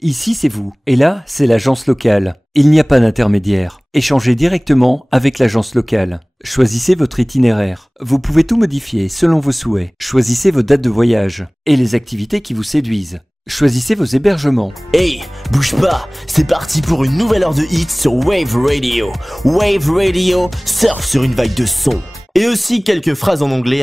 Ici, c'est vous. Et là, c'est l'agence locale. Il n'y a pas d'intermédiaire. Échangez directement avec l'agence locale. Choisissez votre itinéraire. Vous pouvez tout modifier selon vos souhaits. Choisissez vos dates de voyage et les activités qui vous séduisent. Choisissez vos hébergements. Hey, bouge pas, c'est parti pour une nouvelle heure de hits sur Wave Radio. Wave Radio, surf sur une vague de son. Et aussi quelques phrases en anglais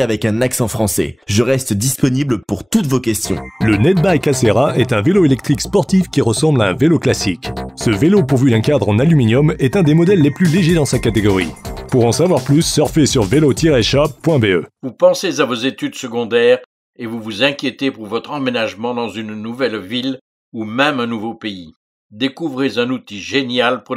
avec un accent français. Je reste disponible pour toutes vos questions. Le Netbike Acera est un vélo électrique sportif qui ressemble à un vélo classique. Ce vélo pourvu d'un cadre en aluminium est un des modèles les plus légers dans sa catégorie. Pour en savoir plus, surfez sur vélo-shop.be. Vous pensez à vos études secondaires et vous vous inquiétez pour votre emménagement dans une nouvelle ville ou même un nouveau pays. Découvrez un outil génial pour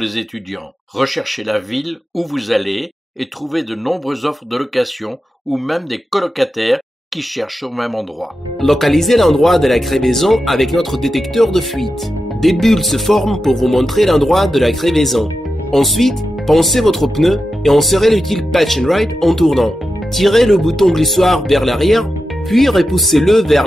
les étudiants. Recherchez la ville où vous allez et trouvez de nombreuses offres de location ou même des colocataires qui cherchent au même endroit. Localisez l'endroit de la crevaison avec notre détecteur de fuite. Des bulles se forment pour vous montrer l'endroit de la crevaison. Ensuite, pensez votre pneu et insérez l'utile Patch and Ride en tournant. Tirez le bouton glissoire vers l'arrière, puis repoussez-le vers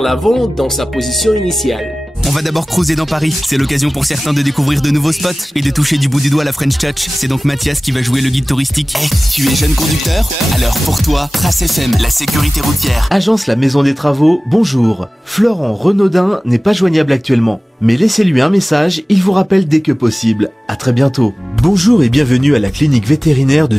l'avant dans sa position initiale. On va d'abord cruiser dans Paris. C'est l'occasion pour certains de découvrir de nouveaux spots et de toucher du bout du doigt la French Touch. C'est donc Mathias qui va jouer le guide touristique. Hey, tu es jeune conducteur? Alors pour toi, Trace FM, la sécurité routière. Agence La Maison des Travaux, bonjour. Florent Renaudin n'est pas joignable actuellement. Mais laissez-lui un message, il vous rappelle dès que possible. À très bientôt. Bonjour et bienvenue à la clinique vétérinaire de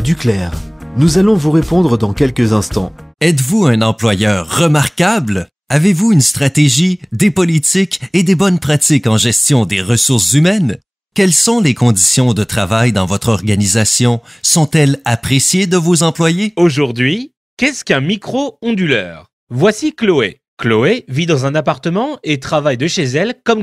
Duclair. Nous allons vous répondre dans quelques instants. Êtes-vous un employeur remarquable? Avez-vous une stratégie, des politiques et des bonnes pratiques en gestion des ressources humaines? Quelles sont les conditions de travail dans votre organisation? Sont-elles appréciées de vos employés? Aujourd'hui, qu'est-ce qu'un micro-onduleur? Voici Chloé. Chloé vit dans un appartement et travaille de chez elle comme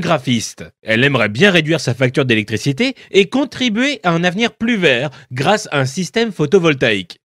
graphiste. Elle aimerait bien réduire sa facture d'électricité et contribuer à un avenir plus vert grâce à un système photovoltaïque.